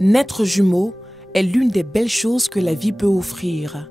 Naître jumeau est l'une des belles choses que la vie peut offrir.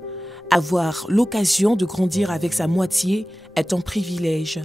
Avoir l'occasion de grandir avec sa moitié est un privilège.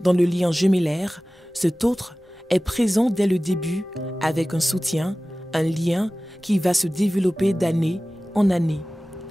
Dans le lien gemellaire, cet autre est présent dès le début avec un soutien, un lien qui va se développer d'année en année.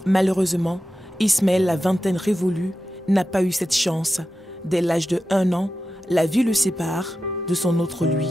Malheureusement, Ismaël, la vingtaine révolue, n'a pas eu cette chance. Dès l'âge de un an, la vie le sépare de son autre lui,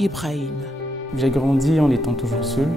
Ibrahim. J'ai grandi en étant toujours seul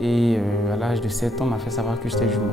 et euh, à l'âge de 7 ans, on m'a fait savoir que j'étais jumeau.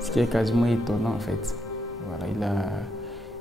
Ce qui est quasiment étonnant en fait. Voilà, il, a,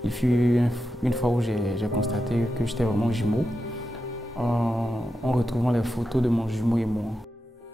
il fut une fois où j'ai constaté que j'étais vraiment jumeau en, en retrouvant les photos de mon jumeau et moi.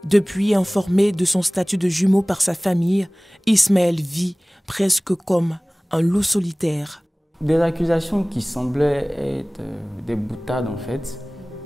Depuis informé de son statut de jumeau par sa famille, Ismaël vit presque comme un loup solitaire. Des accusations qui semblaient être euh, des boutades en fait,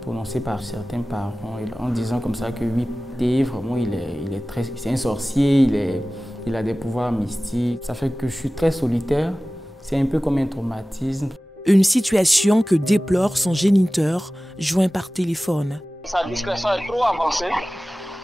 prononcées par certains parents en disant comme ça que oui, Dave, vraiment, il est, il est très, c'est un sorcier, il, est, il a des pouvoirs mystiques. Ça fait que je suis très solitaire. C'est un peu comme un traumatisme. Une situation que déplore son géniteur, joint par téléphone. Sa discrétion est trop avancée.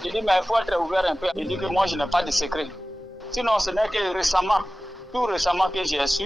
Il dit, mais il faut être ouvert un peu. Il dit que moi, je n'ai pas de secret. Sinon, ce n'est que récemment, tout récemment que j'ai su,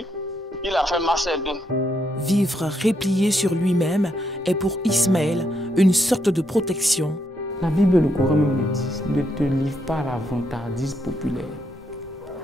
il a fait Marcel 2. Vivre replié sur lui-même est pour Ismaël une sorte de protection. La Bible et le Coran même le disent, ne te livre pas à la vantardise populaire.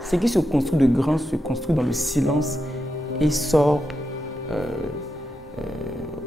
Ce qui se construit de grand se construit dans le silence et sort euh, euh,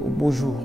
au beau jour.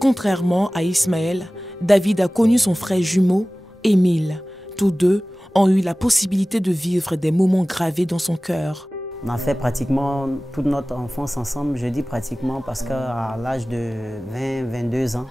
Contrairement à Ismaël, David a connu son frère jumeau, Émile. Tous deux ont eu la possibilité de vivre des moments gravés dans son cœur. On a fait pratiquement toute notre enfance ensemble, je dis pratiquement parce qu'à l'âge de 20-22 ans,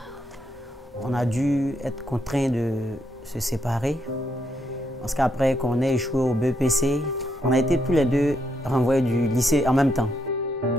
on a dû être contraint de se séparer. Parce qu'après qu'on ait échoué au BPC, on a été tous les deux renvoyés du lycée en même temps.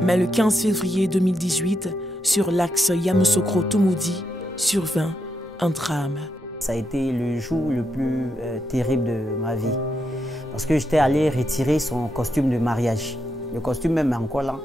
Mais le 15 février 2018, sur l'axe Yamoussoukro-Toumoudi, survint un drame. Ça a été le jour le plus euh, terrible de ma vie. Parce que j'étais allé retirer son costume de mariage. Le costume même est encore là.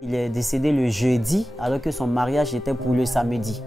Il est décédé le jeudi alors que son mariage était pour le samedi.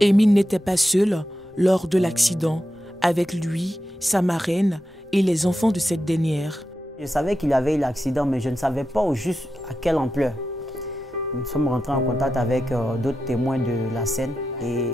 Émile n'était pas seul lors de l'accident. Avec lui, sa marraine et les enfants de cette dernière. Je savais qu'il avait eu l'accident, mais je ne savais pas au juste à quelle ampleur. Nous sommes rentrés en contact avec euh, d'autres témoins de la scène et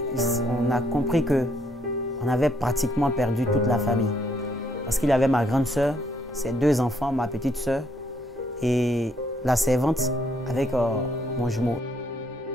on a compris que on avait pratiquement perdu toute la famille. Parce qu'il avait ma grande sœur, ses deux enfants, ma petite sœur et la servante avec euh, mon jumeau.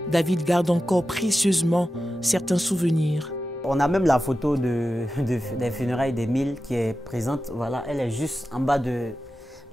David garde encore précieusement certains souvenirs. On a même la photo de, des funérailles d'Émile qui est présente. Voilà, elle est juste en bas de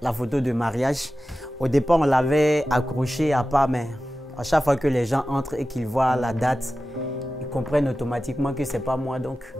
la photo de mariage. Au départ, on l'avait accrochée à part, mais à chaque fois que les gens entrent et qu'ils voient la date, ils comprennent automatiquement que c'est pas moi. Donc,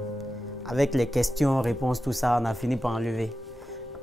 avec les questions, réponses, tout ça, on a fini par enlever.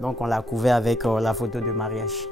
Donc, on l'a couvert avec euh, la photo de mariage.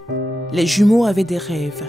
Les jumeaux avaient des rêves.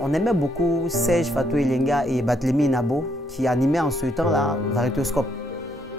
On aimait beaucoup Serge Fatou Elenga et Batlemi Nabo qui animaient en ce temps-là Varitoscope.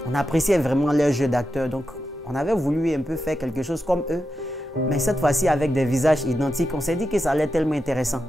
On appréciait vraiment leur jeu d'acteur, donc on avait voulu un peu faire quelque chose comme eux, mais cette fois-ci avec des visages identiques. On s'est dit que ça allait tellement intéressant.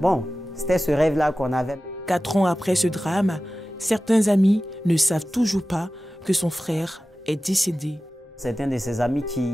Bon, c'était ce rêve-là qu'on avait. Quatre ans après ce drame, certains amis ne savent toujours pas que son frère est décédé. C'est un de ses amis qui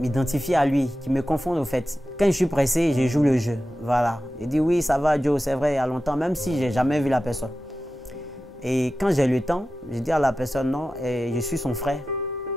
m'identifie à lui, qui me confond au fait. Quand je suis pressé, je joue le jeu. Voilà. Il dit oui, ça va Joe, c'est vrai, il y a longtemps, même si j'ai jamais vu la personne. Et quand j'ai le temps, je dis à la personne non, et je suis son frère.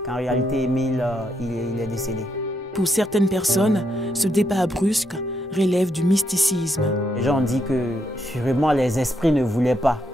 Qu'en réalité, Emile, euh, il, est, il est décédé. Pour certaines personnes, ce départ brusque relève du mysticisme. Les gens ont dit que sûrement les esprits ne voulaient pas.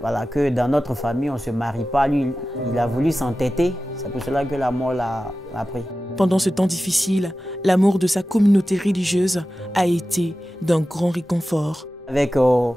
Voilà, que dans notre famille, on ne se marie pas. Lui, il a voulu s'entêter. C'est pour cela que la mort l'a pris. Pendant ce temps difficile, l'amour de sa communauté religieuse a été d'un grand réconfort. Avec euh,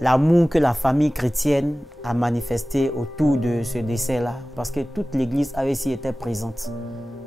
l'amour que la famille chrétienne a manifesté autour de ce décès-là, parce que toute l'Église avait aussi été présente.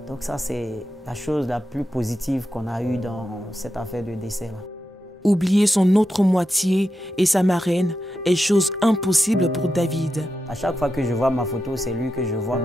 Donc ça, c'est la chose la plus positive qu'on a eue dans cette affaire de décès-là. Oublier son autre moitié et sa marraine est chose impossible pour David. À chaque fois que je vois ma photo, c'est lui que je vois.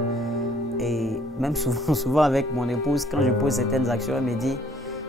Et même souvent, souvent avec mon épouse, quand je pose certaines actions, elle me dit,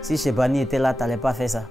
si Chebani était là, tu n'allais pas faire ça.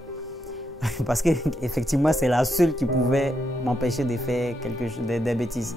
Parce qu'effectivement, c'est la seule qui pouvait m'empêcher de faire quelque chose, des, des bêtises.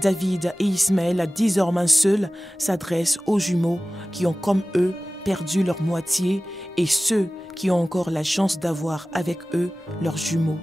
David et Ismaël, désormais seuls, s'adressent aux jumeaux qui ont comme eux perdu leur moitié et ceux qui ont encore la chance d'avoir avec eux leurs jumeaux.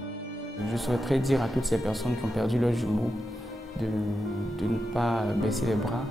Je souhaiterais dire à toutes ces personnes qui ont perdu leurs jumeaux de, de ne pas baisser les bras.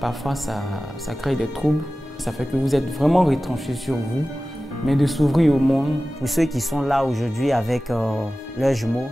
Parfois, ça, ça crée des troubles. Ça fait que vous êtes vraiment retranché sur vous, mais de s'ouvrir au monde. Pour ceux qui sont là aujourd'hui avec euh, leurs jumeaux,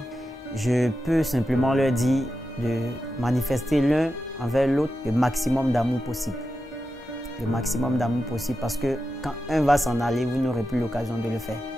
je peux simplement leur dire de manifester l'un envers l'autre le maximum d'amour possible. Le maximum d'amour possible parce que quand un va s'en aller, vous n'aurez plus l'occasion de le faire.